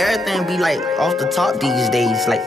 everything be like off the top these days. Like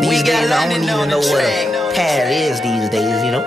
these days, I don't even know what a pad is these days. You know?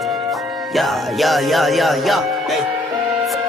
Yeah, yeah, yeah, yeah, yeah. Hey.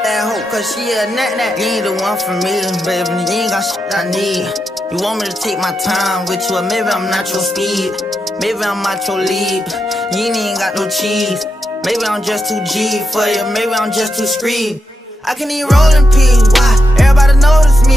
That hoe, cause she a nat nat. You ain't the one for me, baby. You ain't got shit I need. You want me to take my time with you, or maybe I'm not your speed. Maybe I'm not your lead. You ain't got no cheese. Maybe I'm just too G for you. Maybe I'm just too scream. I can even roll in peace. Why? Everybody notice me.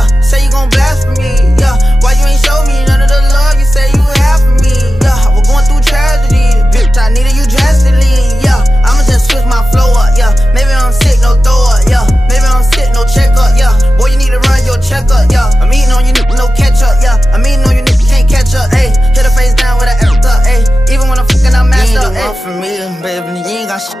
Yeah, say you gon' blast for me. Yeah, why you ain't show me none of the love you say you have for me? Yeah, we're going through tragedy. Bitch, I needed you drastically. Yeah, I'ma just switch my flow up. Yeah, maybe I'm sick, no throw up. Yeah, maybe I'm sick, no checkup. Yeah, boy, you need to run your checkup. Yeah, I'm eating on you, nigga, no catch up. Yeah, I'm eating on you, nigga, can't catch up. Ayy, hit her face down with a F up. Ayy, even when I'm fucking, I'm messed up. Ayy, for me, baby, you ain't got shit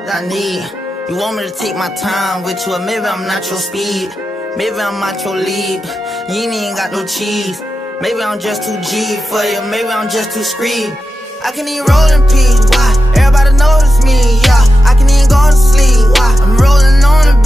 I need. You want me to take my time with you, or maybe I'm not your speed. Maybe I'm not your lead. You ain't got no cheese. Maybe I'm just too G for you. Maybe I'm just too scream. I can even roll in peace. Why? Everybody notice me. Yeah, I can even go to sleep. Why? I'm rolling on the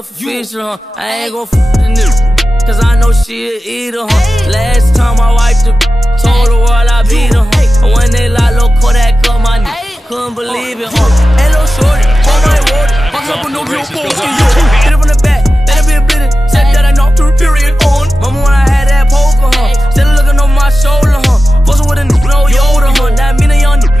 I'm too good for fish, huh? I ain't gon' f the nigga. Cause I know she a eater, huh? Last time I wiped the told the world I beat her, huh? And when they lie low, Kodak up my knee. Couldn't believe it, uh. huh? Hello, shorty, on my water. Box up with no real balls in you. Hit it from the back, let it be a bleeding. Said that I knocked her period on. Mama, when I had that poker, huh? Still looking on my shoulder, huh? Fussing with a a n- no Yoda, huh? That mean a young n-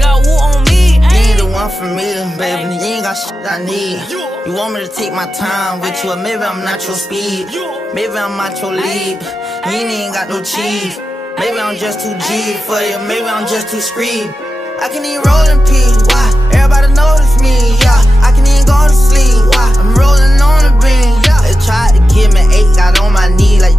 got wool on me. You ain't the one for me, baby. You ain't got shit I need. You want me to take my time with you, or maybe I'm not your speed. Maybe I'm not your lead. You ain't got no cheese. Maybe I'm just too G for you. Maybe I'm just too scream. I can even roll in peace. Why? Everybody notice me. Yeah, I can even go to sleep. Why? I'm rolling on the beam. Yeah, they tried to give me eight. Got on my knee like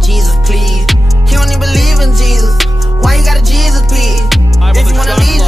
Jesus, please. He don't even believe in Jesus. Why you got a Jesus on If you wanna shot leave, clock. just leave.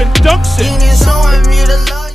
D'Marcus.